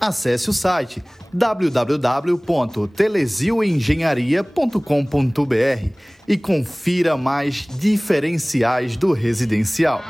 Acesse o site www.telesioengenharia.com.br e confira mais diferenciais do residencial.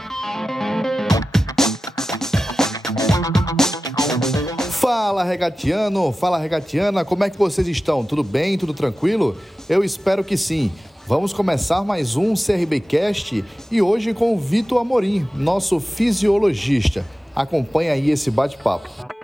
Fala regatiano, fala regatiana, como é que vocês estão? Tudo bem? Tudo tranquilo? Eu espero que sim. Vamos começar mais um CRBcast e hoje com o Vitor Amorim, nosso fisiologista. Acompanha aí esse bate-papo.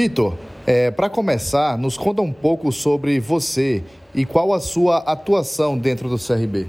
Vitor, é, para começar, nos conta um pouco sobre você e qual a sua atuação dentro do CRB.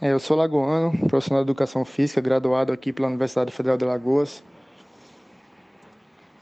É, eu sou lagoano, profissional de educação física, graduado aqui pela Universidade Federal de Alagoas.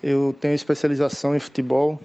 Eu tenho especialização em futebol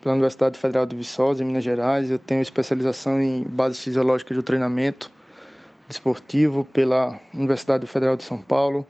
pela Universidade Federal de Viçosa, em Minas Gerais. Eu tenho especialização em bases fisiológicas do treinamento desportivo pela Universidade Federal de São Paulo.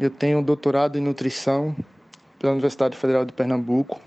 Eu tenho doutorado em nutrição pela Universidade Federal de Pernambuco.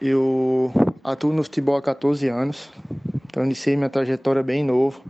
Eu atuo no futebol há 14 anos, então iniciei minha trajetória bem novo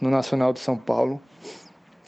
no Nacional de São Paulo,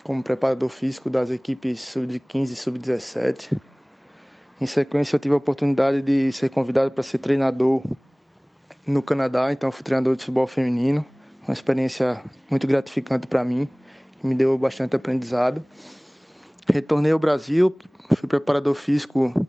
como preparador físico das equipes sub-15 e sub-17. Em sequência, eu tive a oportunidade de ser convidado para ser treinador no Canadá, então fui treinador de futebol feminino, uma experiência muito gratificante para mim, que me deu bastante aprendizado. Retornei ao Brasil, fui preparador físico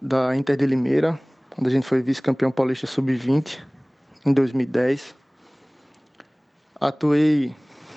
da Inter de Limeira, onde a gente foi vice-campeão paulista sub-20 em 2010. Atuei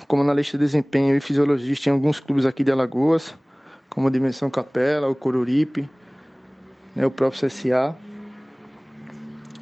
como analista de desempenho e fisiologista em alguns clubes aqui de Alagoas, como a Dimensão Capela, o Coruripe, né, o próprio CSA.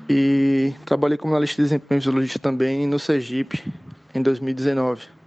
E trabalhei como analista de desempenho e fisiologista também no Sergipe em 2019.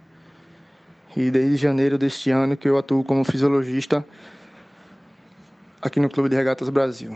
E desde janeiro deste ano que eu atuo como fisiologista aqui no Clube de Regatas Brasil.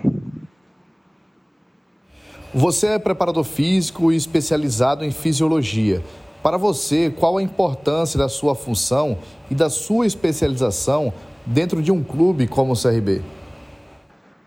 Você é preparador físico e especializado em fisiologia. Para você, qual a importância da sua função e da sua especialização dentro de um clube como o CRB?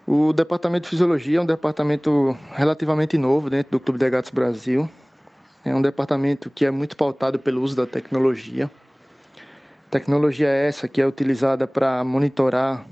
O departamento de fisiologia é um departamento relativamente novo dentro do Clube de Regatas Brasil. É um departamento que é muito pautado pelo uso da tecnologia. Tecnologia essa que é utilizada para monitorar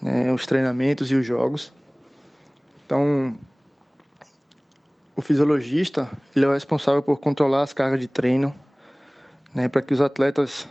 né, os treinamentos e os jogos. Então, o fisiologista ele é o responsável por controlar as cargas de treino, né, para que os atletas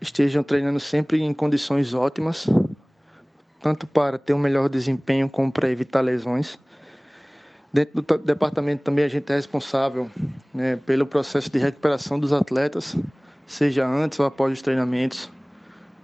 estejam treinando sempre em condições ótimas, tanto para ter um melhor desempenho como para evitar lesões. Dentro do departamento também a gente é responsável né, pelo processo de recuperação dos atletas seja antes ou após os treinamentos,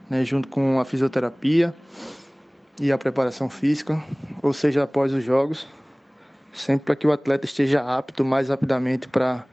né, junto com a fisioterapia e a preparação física, ou seja após os jogos, sempre para que o atleta esteja apto mais rapidamente para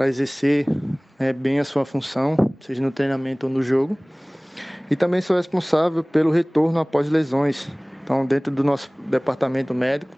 exercer né, bem a sua função, seja no treinamento ou no jogo. E também sou responsável pelo retorno após lesões. Então, dentro do nosso departamento médico.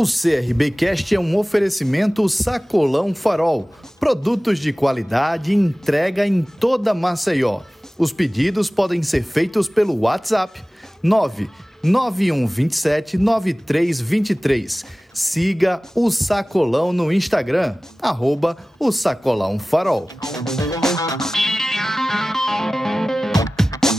O CRBcast é um oferecimento Sacolão Farol. Produtos de qualidade entrega em toda Maceió. Os pedidos podem ser feitos pelo WhatsApp 99127 9323. Siga o Sacolão no Instagram, arroba o Sacolão Farol.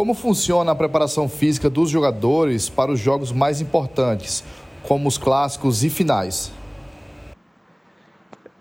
Como funciona a preparação física dos jogadores para os jogos mais importantes, como os clássicos e finais?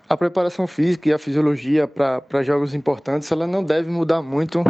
A preparação física e a fisiologia para jogos importantes ela não deve mudar muito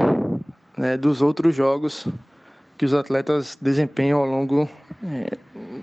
né, dos outros jogos que os atletas desempenham ao longo é,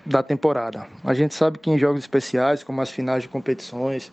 da temporada. A gente sabe que em jogos especiais, como as finais de competições,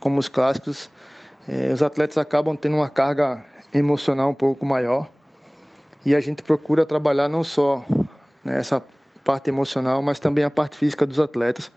como os clássicos, é, os atletas acabam tendo uma carga emocional um pouco maior e a gente procura trabalhar não só né, parte emocional, mas também a parte física dos atletas,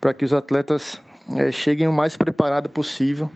para que os atletas é, cheguem o mais preparados possível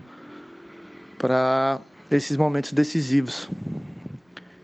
para esses momentos decisivos.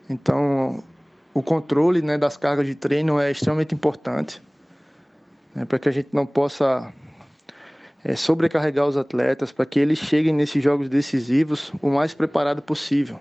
Então, o controle né, das cargas de treino é extremamente importante né, para que a gente não possa é, sobrecarregar os atletas, para que eles cheguem nesses jogos decisivos o mais preparado possível.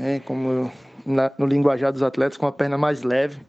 É, como na, no linguajar dos atletas, com a perna mais leve,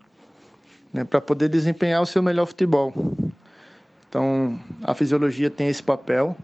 né, para poder desempenhar o seu melhor futebol. Então, a fisiologia tem esse papel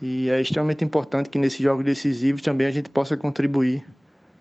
e é extremamente importante que nesses jogos decisivos também a gente possa contribuir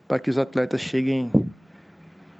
para que os atletas cheguem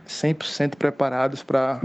100% preparados para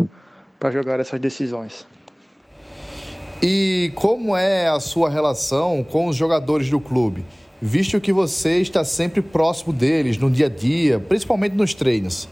para jogar essas decisões. E como é a sua relação com os jogadores do clube? Visto que você está sempre próximo deles no dia a dia, principalmente nos treinos.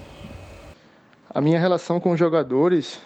A minha relação com os jogadores,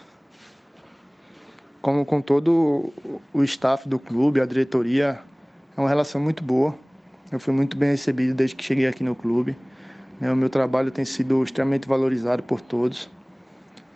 como com todo o staff do clube, a diretoria, é uma relação muito boa. Eu fui muito bem recebido desde que cheguei aqui no clube. O meu trabalho tem sido extremamente valorizado por todos.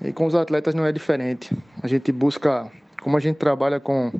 E com os atletas não é diferente. A gente busca, como a gente trabalha com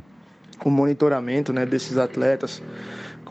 o monitoramento né, desses atletas,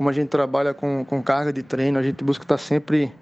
como a gente trabalha com, com carga de treino, a gente busca estar sempre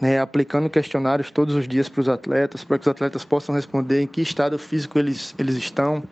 né, aplicando questionários todos os dias para os atletas, para que os atletas possam responder em que estado físico eles, eles estão,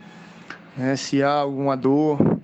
né, se há alguma dor,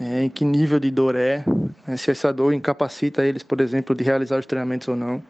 é, em que nível de dor é, né, se essa dor incapacita eles, por exemplo, de realizar os treinamentos ou não.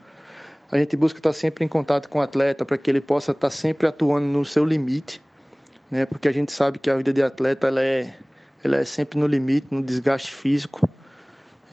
A gente busca estar sempre em contato com o atleta para que ele possa estar sempre atuando no seu limite, né? Porque a gente sabe que a vida de atleta ela é, ela é sempre no limite, no desgaste físico,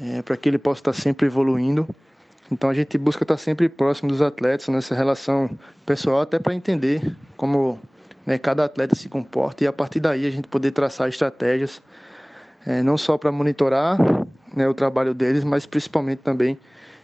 é, para que ele possa estar sempre evoluindo. Então a gente busca estar sempre próximo dos atletas nessa relação pessoal, até para entender como né, cada atleta se comporta e a partir daí a gente poder traçar estratégias, é, não só para monitorar né, o trabalho deles, mas principalmente também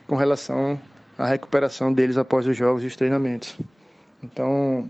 com relação a recuperação deles após os jogos e os treinamentos. Então,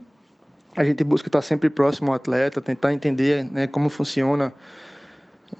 a gente busca estar sempre próximo ao atleta, tentar entender né, como funciona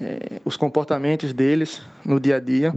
é, os comportamentos deles no dia a dia,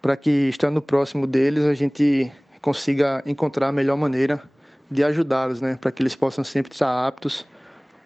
para que estando próximo deles a gente consiga encontrar a melhor maneira de ajudá-los, né, para que eles possam sempre estar aptos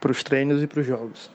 para os treinos e para os jogos.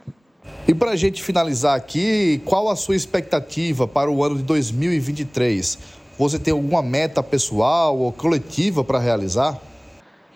E para a gente finalizar aqui, qual a sua expectativa para o ano de 2023? Você tem alguma meta pessoal ou coletiva para realizar?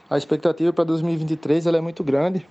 A expectativa para 2023 ela é muito grande.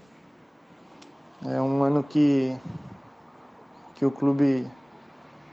É um ano que, que o clube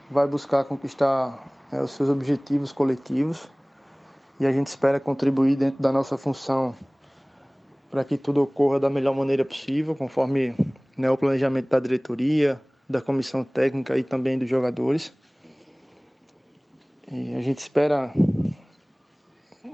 vai buscar conquistar é, os seus objetivos coletivos e a gente espera contribuir dentro da nossa função para que tudo ocorra da melhor maneira possível, conforme né, o planejamento da diretoria, da comissão técnica e também dos jogadores. E a gente espera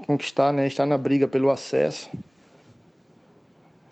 conquistar, né, estar na briga pelo acesso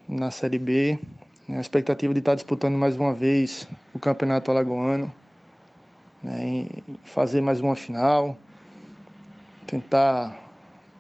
na Série B. A expectativa de estar disputando mais uma vez o Campeonato Alagoano, né, fazer mais uma final, tentar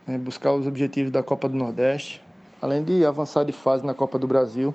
né, buscar os objetivos da Copa do Nordeste, além de avançar de fase na Copa do Brasil,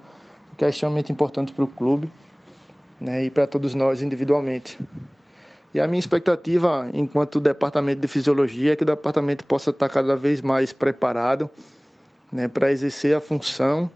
que é extremamente importante para o clube né, e para todos nós individualmente. E a minha expectativa, enquanto departamento de fisiologia, é que o departamento possa estar cada vez mais preparado né, para exercer a função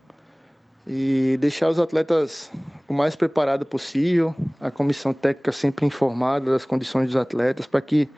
e deixar os atletas o mais preparado possível, a comissão técnica sempre informada das condições dos atletas, para que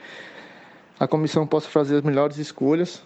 a comissão possa fazer as melhores escolhas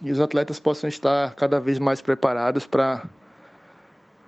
e os atletas possam estar cada vez mais preparados para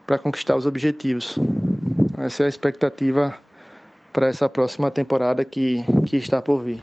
para conquistar os objetivos. Essa é a expectativa para essa próxima temporada que, que está por vir.